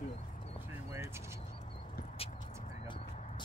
two. Make sure you wave. There you go.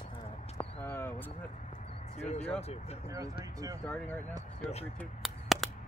Alright. Uh, what is it? Zero Zero's zero? on two. We're starting right now? Zero three two?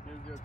Zero zero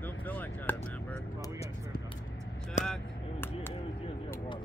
Don't feel like that, remember? Well, we got to serve though. Check. It was zero, it was zero zero one.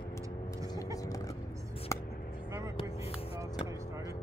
Remember Quincy used to tell us how you started?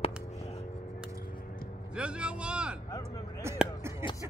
Zero zero one. I don't remember any of those rules.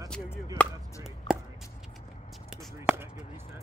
That's you, you. Good, that's great. All right. Good reset, good reset.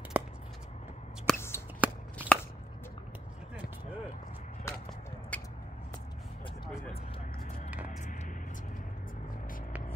That's it. Good.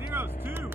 Zeros, two.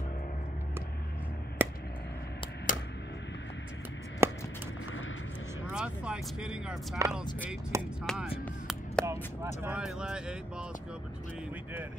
For us, like hitting our paddles 18 times, I've already let eight balls go between We did.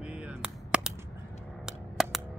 me and.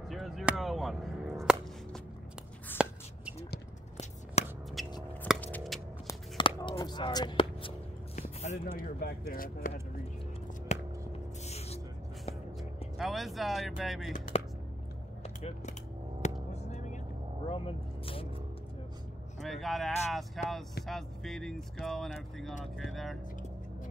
Zero zero one. Oh, sorry. I didn't know you were back there. I thought I had to reach. How is uh, your baby? Good. What's his name again? Roman. I mean, gotta ask, how's how's the feedings going? Everything going okay there?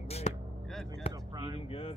Doing great. Good, Think good, so, Prime. Eating good.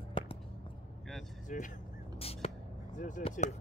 good. Zero. Zero zero two.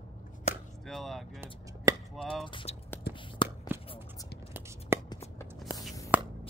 Still a good, good flow.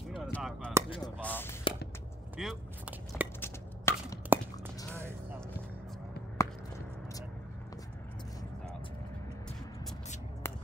We know how to Talk about a We six know. ball. You.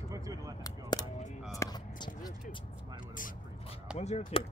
Quincy would have let that go. Mine Oh. Zero two. mine would have went pretty far out. One zero two.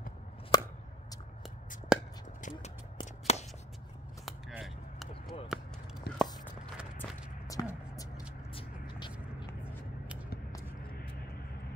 Okay. That's close.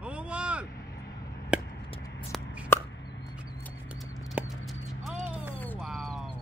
Oh, one. Oh, wow.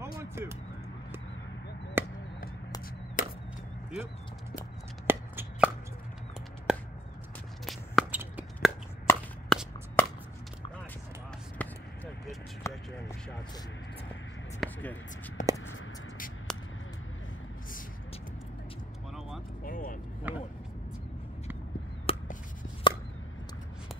Oh, one, two. Yep. Nice. Got a good trajectory on your shots. Good. 101. One on one. One oh oh one.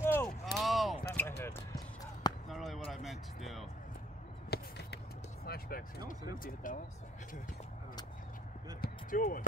Whoa! Oh, Not my head. not really what I meant to do. Flashbacks. Almost fifty hit that last time. Two oh one.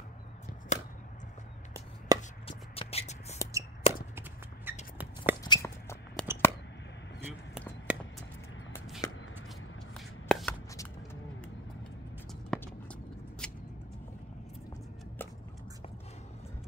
You.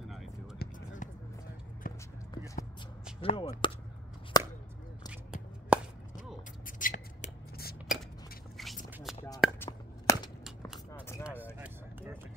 And I do it again. Three oh one. Oh. Nice shot. Not, not Nice. Perfect.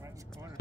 Right in the corner.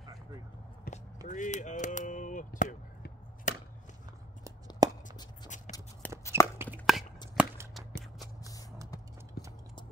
All right, three. Three oh two.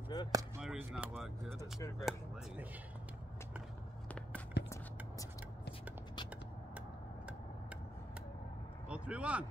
Good. My reason I wasn't good. That's good because I was late. Oh, three one.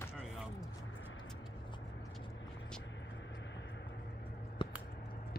There we go.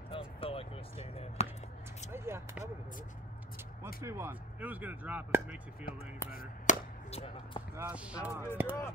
That one felt like it was staying in. Uh, yeah, I would have hit it. One three one. It was gonna drop if it makes you feel any better. Yeah. That's That was fine. gonna drop.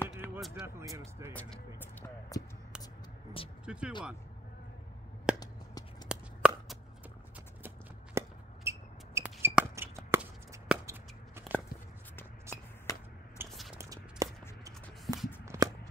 It, it was definitely gonna stay in, I think. Alright. Two one.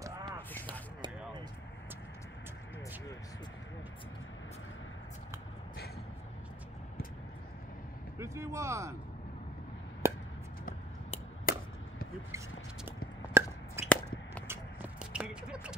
Ah, good shot. There we go. Yeah, really switched. Two three one. Take it.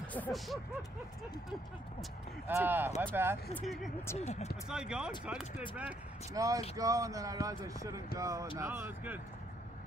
Ah, my bad. I saw you going, so I just stayed back. No, I was going, then I realized I shouldn't go, and No, that's that's good.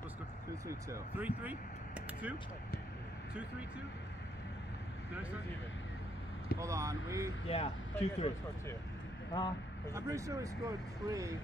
Let's go. two, three, two. Three, three, two, two, three, two. Did I start? Hold on, we. Yeah, two, three. Huh? I'm pretty sure we scored three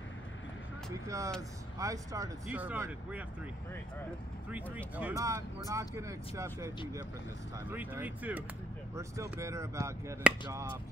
because I started. You serving. started. We have three. Three, alright. Three, three, We're two. not. We're not going to accept anything different this time. Three, okay? three, two. We're still bitter about getting a job.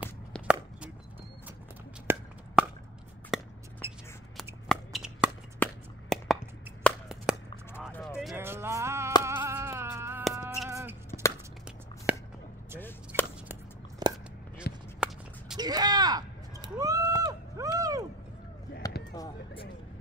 Yeah! Woo-hoo!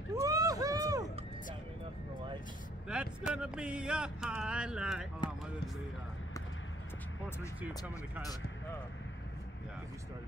Woo-hoo! That's gonna be a highlight. Hold on, what did we? Uh, Four, three, two. Coming to Kyler. Oh. yeah. You started.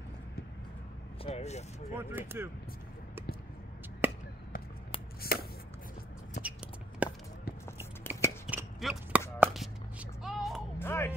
Oh, here we go. Four, three, two. Yep. Oh! Nice!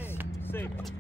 Save it.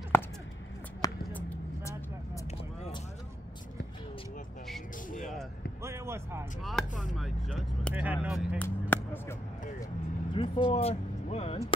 Yeah. Well, it was high. Off on my judgment. It had no pace. Let's go. There you go. Three, four, one.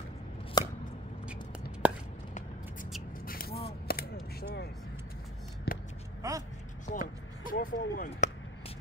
441.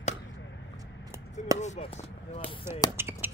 It's in the rule books. You know how to say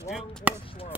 long or slow.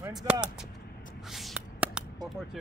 When's the 442?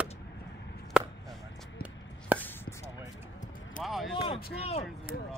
Oh, wait. Wow, it's like two turns in a row.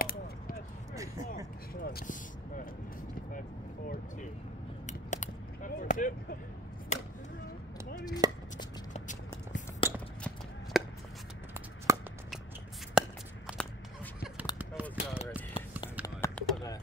That's very slow. That's 4 2. That's 4 2.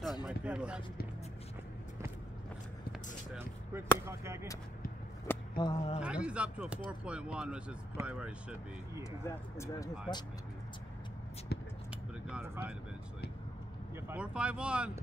That might be a little. Quick, you caught Kagi? Uh, Cagney's up to a 4.1, which is probably where he should be. Yeah. is that, is that his Five, maybe. But it got it right eventually. You have? Four, five, one.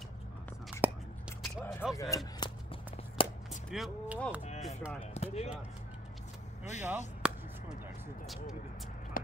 Oh, it's not funny. Okay. Yep. Whoa. Good try. Good Good shot. shot. There we go.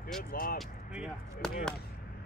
Good lob. Yeah. Good Good hit. job. Five, five, one. Got him. Wide. Yeah, sometimes it's fine. I drive past the body. You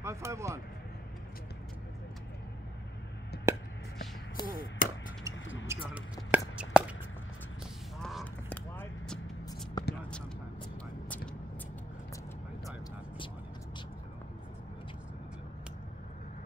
know, just in the middle.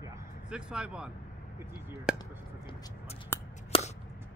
Yeah. Six, five, one. It's easier, especially for. Punch.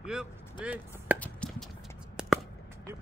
Yep. Me. Yep.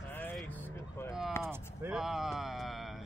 Nice. Good play. Oh, Leave it. five.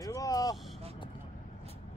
New ball.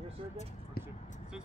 Your serve then? Or two. Six,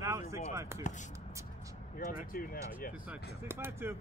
five, two. That was Now it's six, one. five, two. You're on to Correct. two now, yes. Six, five, two. Six, five, two.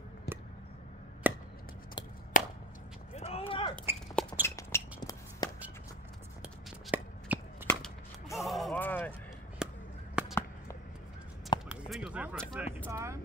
Get over! Oh, why? Singles there for a second. time,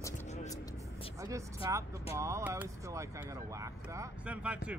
I just tapped the ball. I always feel like I gotta whack that. Seven, five, two.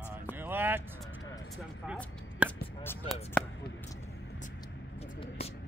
I it. Seven, five? Yep. Seven.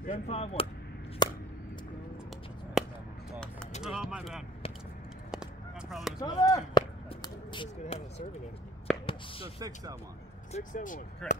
Seven, five, one. Oh, my bad. That probably was Cover! It's good having a serve again. So six, seven, one. Six, seven, one. Correct.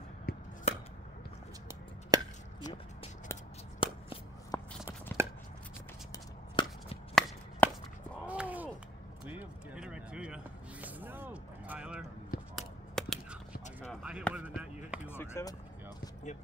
Yep. Oh! We've Hit it right to you. No! Kyler. Ah. I hit one in the net, you hit two low, Six, right? seven? Yep. Yep.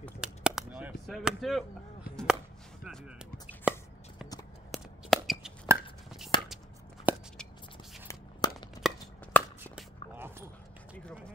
Good try. We only have Six, seven, two. Let's not do that anymore. Wow. Incredible.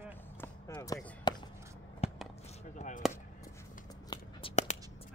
Oh, thanks. There's a highlight.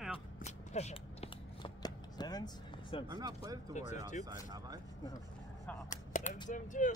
Well, Sevens? Seven. I've not played with the Warrior seven, two. outside, have I? No. uh-uh. Seven, seven, two.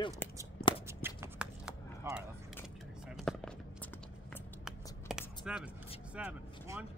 You. All right, let's go. Seven. Seven. Seven. One.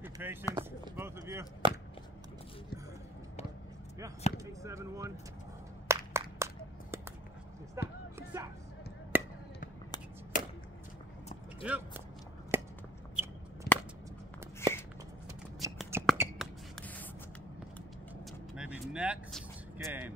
Good patience, both of you. Yeah, eight, seven, one. Stop. Stop. Yep. Maybe next game,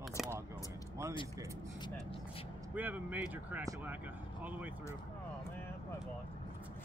those will all go in. One of these games. We have a major crack-a-lacka all the way through. Oh man, that's my ball.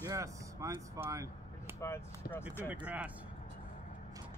Yes, mine's fine. Here's the five across It's the in the grass.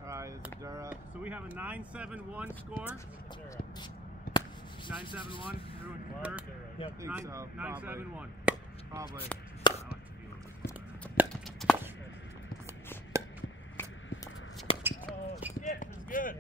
All right, is a Dura? So we have a 971 score. Dura. 971. Everyone Love concur? Dura. Yep. I think Nine, so. Probably. 971. Probably. I like the feel of it. Oh, shit, it was good.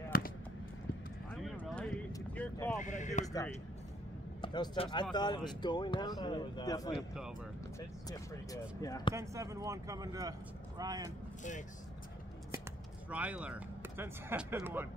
I Do you would really? agree. It's your call, but I do agree. That was tough. I thought the it was going now. I thought it was out. Definitely. Flipped over. It just hit pretty good. Yeah. 1071 coming to Ryan. Thanks. Stryler. 1071.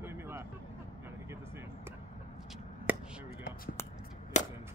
Made me laugh. Gotta get this in. There we go. It's in.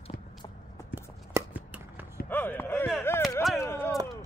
Oh yeah. Hey, hey, hey, Hi-oh!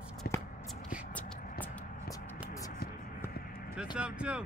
Sets up two.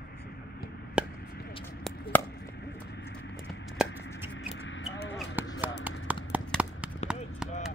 Good shot.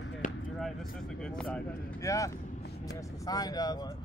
You're right. This is the good side. Yeah, kind of.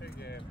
Big game.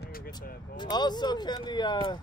Maybe we'll get that ball. Also, can the uh,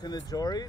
can the Jories